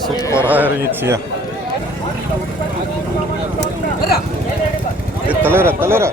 சூப்பராக இறங்கிச்சியா ஏய், தலைவரா தலைவரா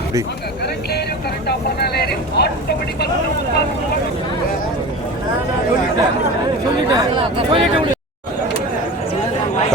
இப்படி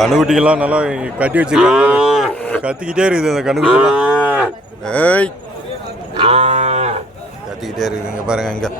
கண்ணுக்குட்டிகள்லாம் நல்லா கட்டி வச்சிருக்காங்க. கத்திக்கிட்டே இருக்குது அந்த கண்ணுக்குட்டிலாம். ஏய். கத்திக்கிட்டே இருக்குது இங்கே பாருங்க இங்கே.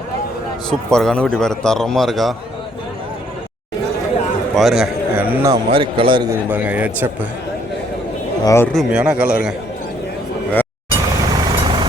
சூப்பர் கண்ணுக்குட்டி பாரு தரமாக இருக்கா. பாருங்க என்ன மாதிரி கலர் இருக்குது பாருங்க ஹெச்எப்பு அருமையான கலருங்க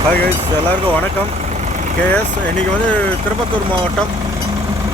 ஹாய் கைஸ் எல்லாருக்கும் வணக்கம். கேஎஸ் இன்றைக்கி வந்து திருப்பத்தூர் மாவட்டம்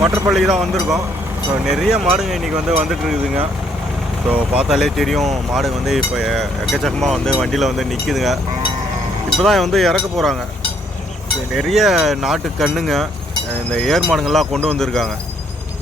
மற்றப்பள்ளிக்கு தான் வந்திருக்கோம். ஸோ நிறைய மாடுங்க இன்றைக்கி வந்து வந்துட்டு இருக்குதுங்க. ஸோ பார்த்தாலே தெரியும் மாடு வந்து இப்போ எக்கச்சக்கமாக வந்து வண்டியில் வந்து நிற்குதுங்க இப்போ தான் வந்து இறக்க போகிறாங்க நிறைய நாட்டு கண்ணுங்க இந்த ஏர் மாடுங்கள்லாம் கொண்டு வந்திருக்காங்க.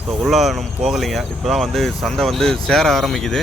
ஸோ உள்ளே நம்ம போகலைங்க. இப்போ தான் வந்து சந்தை வந்து சேர ஆரம்பிக்குது.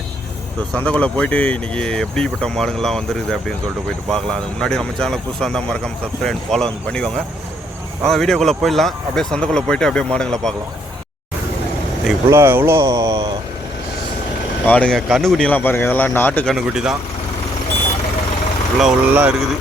ஸோ சந்தைக்குள்ளே போயிட்டு இன்றைக்கி எப்படிப்பட்ட மாடுங்கள்லாம் வந்துருக்குது அப்படின்னு சொல்லிட்டு போயிட்டு பார்க்கலாம். அது முன்னாடி நம்ம சேனலை புதுசாக இருந்தால் மறக்காம சப்ஸ்கிரைப் ஃபாலோ வந்து பண்ணிக்கோங்க. வாங்க வீடியோக்குள்ளே போயிடலாம். அப்படியே சந்தைக்குள்ளே போயிட்டு அப்படியே மாடுங்களை பார்க்கலாம். இன்றைக்கி ஃபுல்லாக எவ்வளோ ஆடுங்க கண்ணுக்குட்டிலாம் பாருங்கள் இதெல்லாம் நாட்டு கண்ணுக்குட்டி தான். ஃபுல்லாக உள்ளாக இருக்குது.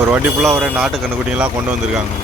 ஒரு வண்டி ஃபுல்லாக ஒரு நாட்டு கண்ணுக்குட்டிங்கெல்லாம் கொண்டு வந்திருக்காங்க.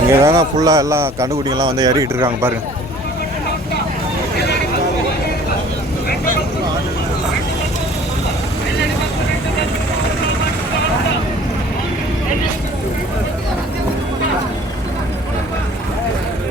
இங்கே தானே ஃபுல்லாக எல்லாம் கண்ணுக்குட்டிங்கெல்லாம் வந்து இறக்கிட்டு இருக்காங்க பாருங்கள்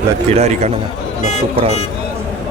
இல்லை கிடாரி கண்ணுங்க இல்லை சூப்பராக இருக்கும்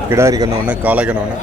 கிடாரி கண்ணு காலை காளை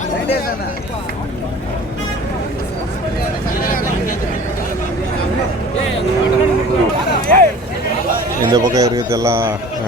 இந்த பக்கம் இருக்கிறது எல்லாம்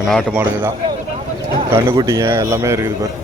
நாட்டு மாடுங்க தான். கண்ணுக்குட்டிங்க எல்லாமே இருக்குது பாரு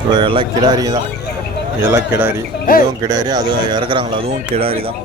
இவர் எல்லாம் கிடாரி தான். இதெல்லாம் கிடாரி. இதுவும் கிடாரி அது இறக்குறாங்களா அதுவும் கிடாரி தான்.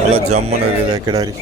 நல்லா ஜம்முன்னு இருக்குது கிடாரி.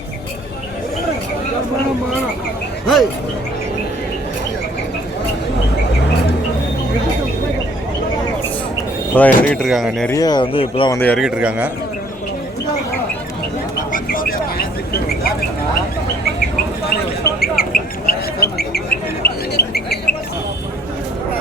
இப்போதான் இறக்கிட்டு இருக்காங்க. நிறைய வந்து இப்போதான் வந்து இறக்கிட்டு இருக்காங்க.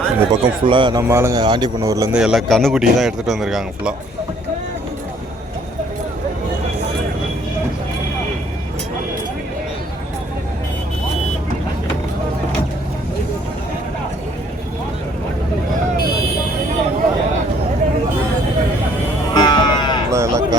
இந்த பக்கம் ஃபுல்லாக நம்ம ஆளுங்க ஆண்டிப்பனூர்லேருந்து எல்லா கண்ணுக்குட்டி தான் எடுத்துகிட்டு வந்திருக்காங்க ஃபுல்லாக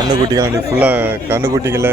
கண்ணுக்குட்டிகள் ஃபுல்லாக கண்ணுக்குட்டிகளே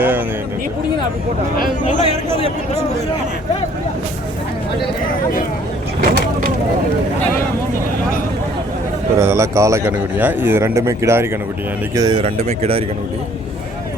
ஒரு அதெல்லாம் காளை கண்ணுக்குட்டிங்க இது ரெண்டுமே கிடாரி கண்ணுக்குட்டிங்க நிற்கிது இது ரெண்டுமே கிடாரி கண்ணுக்குட்டி.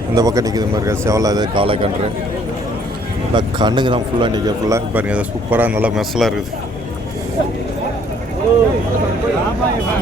இந்த பக்கம் நிற்கிது மாதிரி இருக்க செவலை இது காளை கன்று. நல்லா கண்ணுங்க தான் ஃபுல்லாக நிற்க ஃபுல்லாக பாருங்க அது சூப்பராக நல்லா மெஸ்ஸலாக இருக்குது.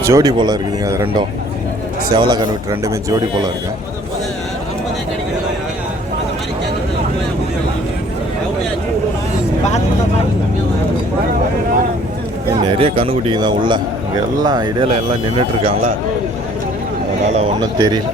ஜோடி போல் இருக்குதுங்க அது ரெண்டும். செவலை கண்ணுக்குட்டி ரெண்டுமே ஜோடி போல் இருக்கு. நிறைய கண்ணுக்குட்டிங்க தான் உள்ள. இங்கே எல்லாம் இடையில எல்லாம் நின்றுட்டு இருக்காங்களா அதனால் ஒன்றும் தெரியல.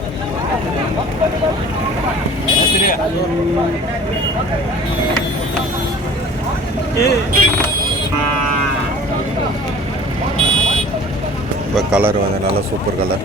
இப்போ கலர் வந்து நல்ல சூப்பர் கலர்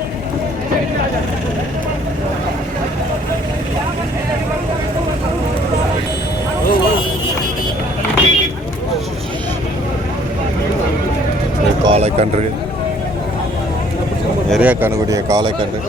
காளை கன்று நிறைய கண்ணுக்குடிய காளை கன்று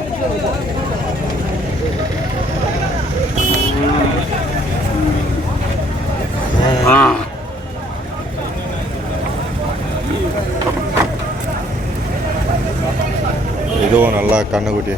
இதுவும் நல்லா கண்ணுக்குட்டி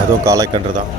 அதுவும் காளைக்கன்று தான்.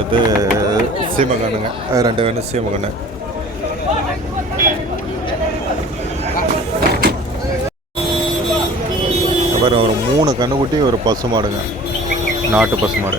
இருக்கிறது சீமகண்ணுங்க அது ரெண்டு கண்ணு சீமகண்ணு அப்புறம் ஒரு மூணு கண்ணுக்குட்டி ஒரு பசு மாடுங்க. நாட்டு பசு மாடு.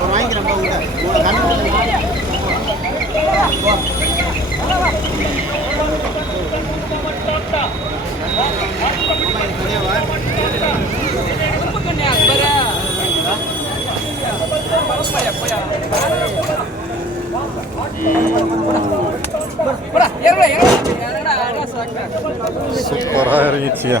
சூப்பராக இறங்கிச்சியா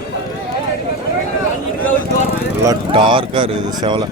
நல்லா டார்க்காக இருக்குது செவலை.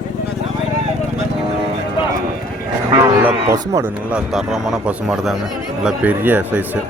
நல்லா பசுமாடு நல்லா தரமான பசுமாடு தாங்க. நல்லா பெரிய சைஸு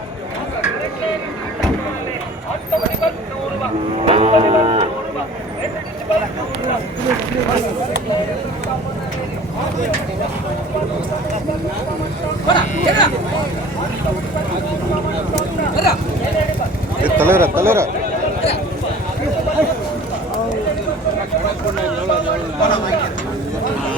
தலைவர தலைவர?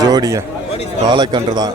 ஜோடிய காளைக்கன்று தான்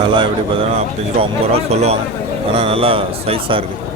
நல்லா எப்படி பார்த்தோன்னா ரூபா ஐம்பது ரூபா சொல்லுவாங்க. ஆனால் நல்லா சைஸாக இருக்குது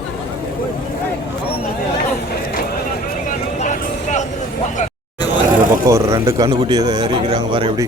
இந்த பக்கம் ஒரு ரெண்டு கண்ணுக்குட்டி ஏறிக்கிறாங்க பாரு எப்படி.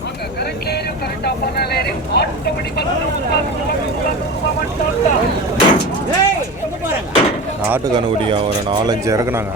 நாட்டு கண்ணுக்குட்டியா? ஒரு நாலஞ்சு இறக்குனாங்க.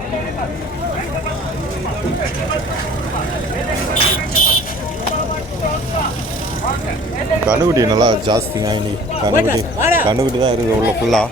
கண்ணுக்குட்டி நல்லா ஜாஸ்திங்க இன்னைக்கு. கண்ணுக்குட்டி கண்ணுக்குட்டி தான் இருக்குது உள்ள ஃபுல்லாக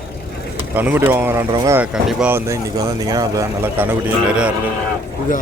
கண்ணுக்குட்டி வாங்குறன்றவங்க கண்டிப்பாக வந்து இன்றைக்கி வந்திருந்தீங்கன்னா அது நல்லா கண்ணுக்குட்டியும் நிறையா இருக்குது இதா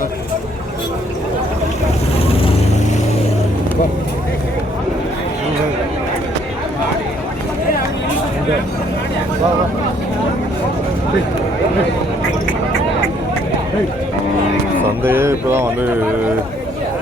சந்தையே இப்போ தான் வந்து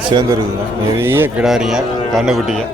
சேர்ந்துருக்குங்க நிறைய கிடாரிங்க கண்ணுக்குட்டிங்க.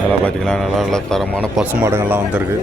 நல்லா பார்த்தீங்களா நல்லா நல்லா தரமான பசு மாடுங்கள்லாம் வந்திருக்கு.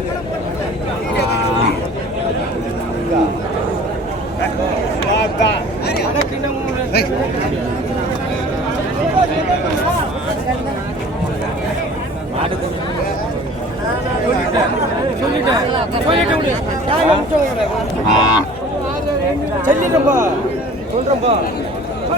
மாடு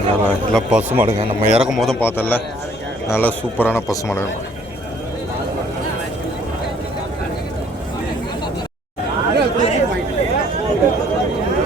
நல்லா எல்லாம் பசு மாடுங்க நம்ம இறக்கும் போதும் பார்த்தல நல்லா சூப்பரான பசு மாடுங்க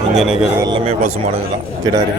இங்கே நிற்கிறது எல்லாமே பசு மாடுங்க தான். கிடாரி.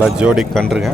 நல்லா ஜோடி கன்றுங்க.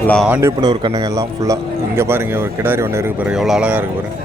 எல்லாம் ஆண்டு ஒரு கண்ணுங்க எல்லாம் ஃபுல்லாக இங்கே பாருங்க ஒரு கிடாரி ஒன்று இருக்கு பாருங்க. எவ்வளோ அழகாக இருக்கு பாருங்க.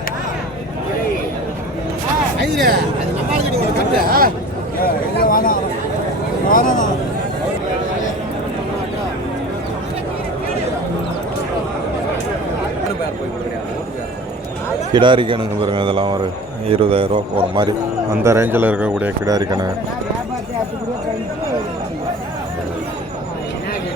கிடாரி கணக்கு பாருங்க இதெல்லாம் ஒரு இருபதாயிரம் ரூபா போகிற மாதிரி. அந்த ரேஞ்சில் இருக்கக்கூடிய கிடாரி கணக்கு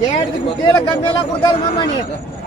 கேட்டுக்கு கீழே கம்மியெல்லாம் கொடுத்தாலும் மாமா நீ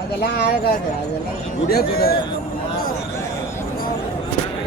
அதெல்லாம் ஆகாது அதெல்லாம்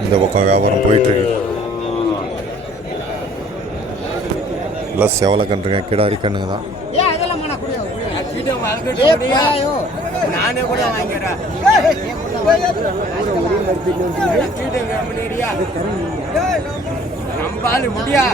இந்த பக்கம் வியாபாரம் போயிட்டுருக்கு. எல்லாம் செவலை கன்றுங்க கிடாரி கண்ணுங்க தான். நானே கூட வாங்கிறேன் நம்பால முடியா?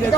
எந்த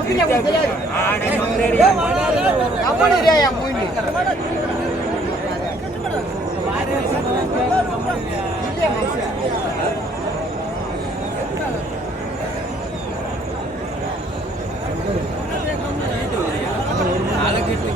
ஆளுங்க ஏய்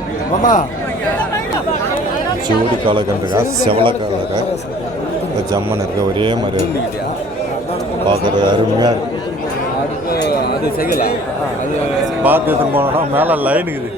தப்பியா ஜோடி செவல இந்த ஜம்மன் இருக்க ஒரே மாதிரி இருக்கு. பார்க்குறது அருமையாக இருக்கு. அது பார்த்து எடுத்துன்னு போனோம்னா மேலே லைன் இருக்குது.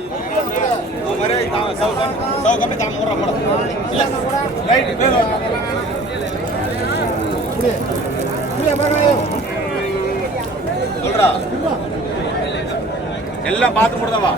எல்லாம் பார்த்து முடிதவா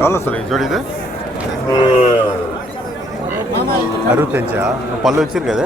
எவ்வளோ சொல்லி ஜோடி இது? அறுபத்தஞ்சா? பல்லு வச்சிருக்காது?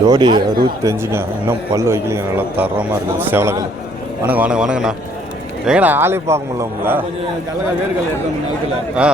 ஜோடி அறுபத்தஞ்சுங்க. இன்னும் பல்லு வைக்கலைங்க. நல்லா தரமாக இருக்குது. சேவலக்கல். வணக்கம் வணக்கம் வணக்கண்ணா எங்கண்ணா ஆளே பார்க்க முடியல உங்களை? ஆ.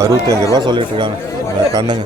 அறுபத்தஞ்சு ரூபா சொல்லிட்டு இருக்காங்க. கண்ணுங்க.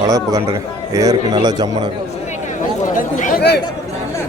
வளர்ப்பு கன்றுங்க ஏருக்கு நல்லா ஜம்மன் இருக்கும்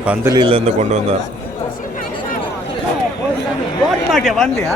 பந்தலியிலேருந்து கொண்டு வந்தார். வந்தியா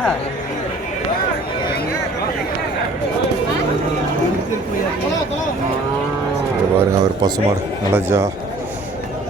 பாருங்க அவர் பசுமாடு. நல்லா ஜா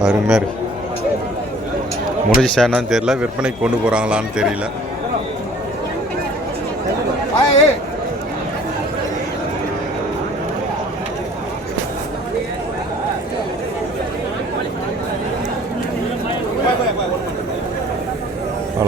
அருமையாக இருக்கு. முடிஞ்சா என்னன்னு தெரியல. விற்பனைக்கு கொண்டு போகிறாங்களான்னு தெரியல.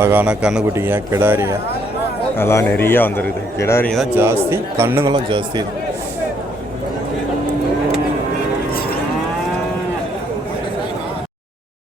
அழகான கண்ணுக்குட்டிங்க கிடாரிங்க. எல்லாம் நிறையா வந்துருக்குது. கிடாரிங்க தான் ஜாஸ்தி கண்ணுங்களும் ஜாஸ்தி.